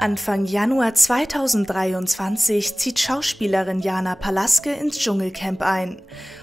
Anfang Januar 2023 zieht Schauspielerin Jana Palaske ins Dschungelcamp ein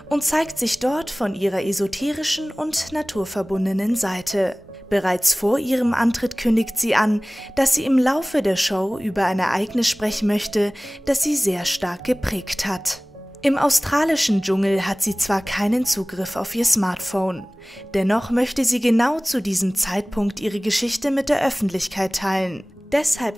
und zeigt sich dort von ihrer esoterischen und naturverbundenen Seite. Bereits vor ihrem Antritt kündigt sie an, dass sie im Laufe der Show über ein Ereignis sprechen möchte, das sie sehr stark geprägt hat. Im australischen Dschungel hat sie zwar keinen Zugriff auf ihr Smartphone, dennoch möchte sie genau zu diesem Zeitpunkt ihre Geschichte mit der Öffentlichkeit teilen. Deshalb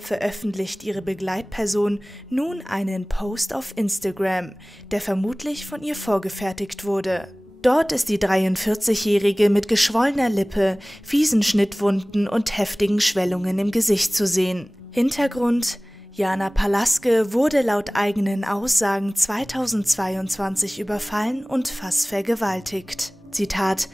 veröffentlicht ihre Begleitperson nun einen Post auf Instagram, der vermutlich von ihr vorgefertigt wurde. Dort ist die 43-Jährige mit geschwollener Lippe, fiesen Schnittwunden und heftigen Schwellungen im Gesicht zu sehen. Hintergrund Jana Palaske wurde laut eigenen Aussagen 2022 überfallen und fast vergewaltigt. Zitat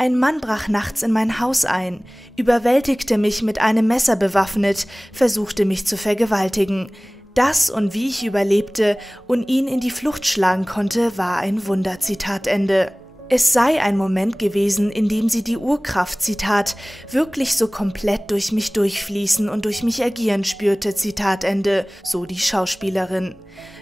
ein Mann brach nachts in mein Haus ein, überwältigte mich mit einem Messer bewaffnet, versuchte mich zu vergewaltigen. Das und wie ich überlebte und ihn in die Flucht schlagen konnte, war ein Wunder. Zitat Ende. Es sei ein Moment gewesen, in dem sie die Urkraft, Zitat, wirklich so komplett durch mich durchfließen und durch mich agieren spürte, Zitat Ende, so die Schauspielerin.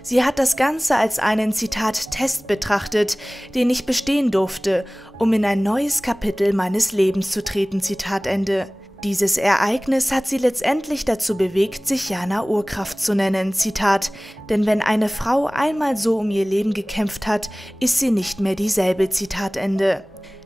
Sie hat das Ganze als einen Zitat Test betrachtet, den ich bestehen durfte, um in ein neues Kapitel meines Lebens zu treten. Zitat Ende. Dieses Ereignis hat sie letztendlich dazu bewegt, sich Jana Urkraft zu nennen. Zitat: Denn wenn eine Frau einmal so um ihr Leben gekämpft hat, ist sie nicht mehr dieselbe. Zitat Ende.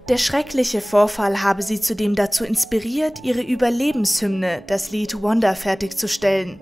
Der schreckliche Vorfall habe sie zudem dazu inspiriert, ihre Überlebenshymne, das Lied Wonder, fertigzustellen.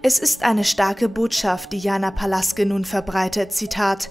Es ist eine starke Botschaft, die Jana Palaske nun verbreitet. Zitat: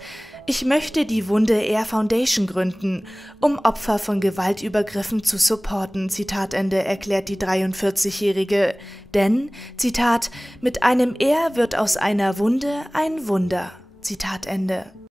Ich möchte die Wunde Air Foundation gründen, um Opfer von Gewaltübergriffen zu supporten. Zitat Ende erklärt die 43-Jährige. Denn, Zitat, mit einem R wird aus einer Wunde ein Wunder. Zitat Ende.